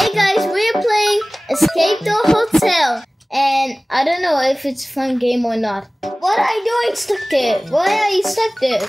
Hey guys, we're playing Escape the Hotel. And I don't know if it's a fun game or not. What are you doing stuck there? Why are you stuck there?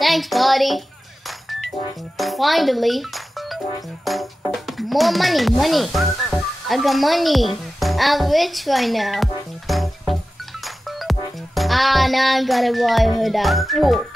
Thanks, buddy. Finally. More money, money. I got money. I'm rich right now. Ah, now I gotta wire her. Whoa.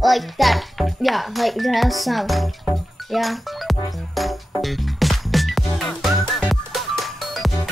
Like that. Yeah, like that sound. Yeah.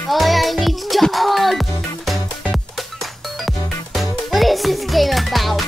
Oh, I need to charge. What is this game about?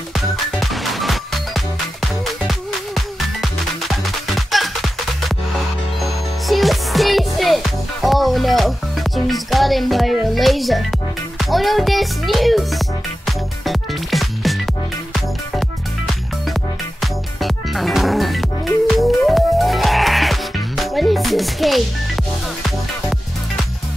She was chasing. Oh no, she was got him by a laser. Oh no, there's news.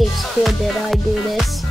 Escape school did I do this.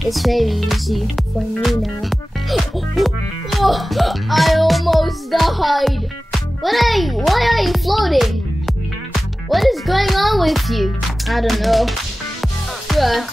It's very easy for me now. I almost died. What are you? Why are you floating? What is going on with you? I don't know. Sure.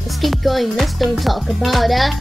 Let's keep going. Let's don't talk about. Yeah.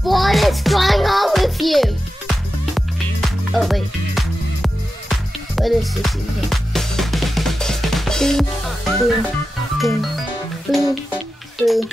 What is going on with you? Oh wait. What is this even? Boom, boom, boom, boom, boom.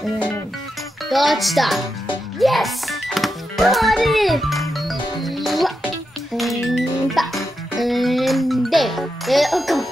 And then stop. Yes! Got it! And back. And there. There. Oh, come on.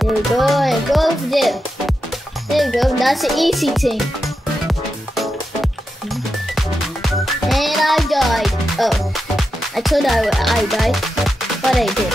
There we go. And go over there. There we go. That's the easy thing. And I died. Oh. I thought I, I died. But I didn't.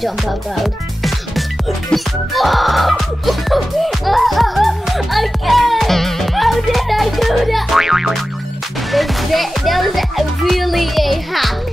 Jump out loud? Oh! How did I do that? That, was really a hack.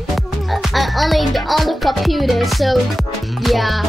Uh, uh, only on the computer, so yeah.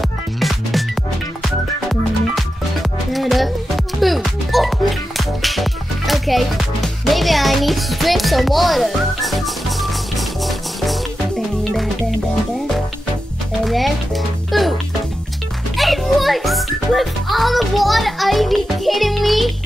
Boom. Oh. Okay, maybe I need to drink some water. Boom. It works with all the water. Are you kidding me?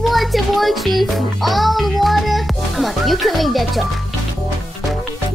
What it works with all the water? Come on, you can make that jump.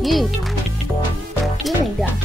You, you make that.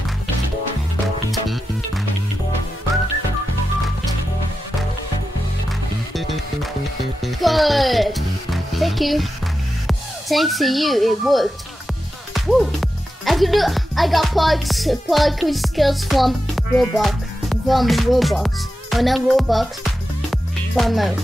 Good. Thank you. Thanks to you, it worked. Woo! I could do. I got parks, parkour skills from Roblox. From Roblox. Oh, not Roblox. From uh,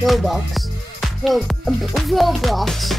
Roblox. Ro- Roblox.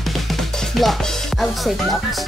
Blocks. I would say blocks.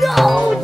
No!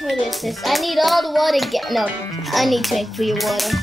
What is this? I need all the water. Get no. I need to make your water.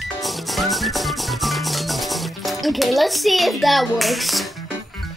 Okay, let's see if that works.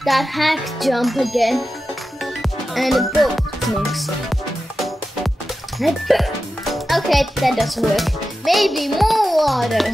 That hack jump again. And the boat. Okay, that doesn't work. Maybe more water.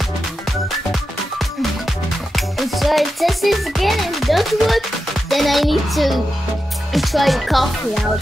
So this again and it doesn't work. Then I need to try the coffee out.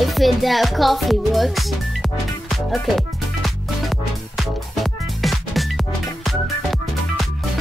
If the uh, coffee works. Okay.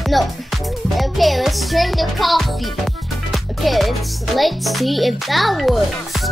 No. Okay, let's drink the coffee. Okay, let's let's see if that works.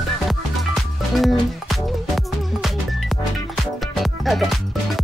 Okay.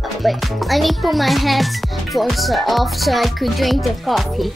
Oh, wait. I need to put my hands for so off so I could drink the coffee.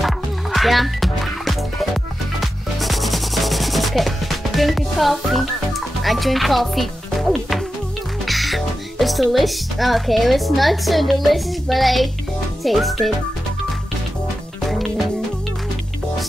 Yeah. Okay. Drink the coffee. I drink coffee. Oh. It's delicious. Okay, it's not so delicious, but I taste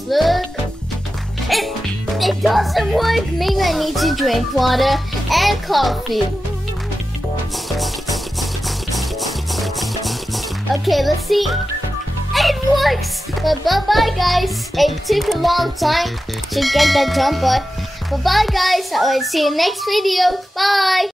look. It, it doesn't work. Maybe I need to drink water and coffee. Okay, let's see. it works! But bye-bye, guys. It took a long time to get that jump, but bye-bye, guys. I will see you next video. Bye!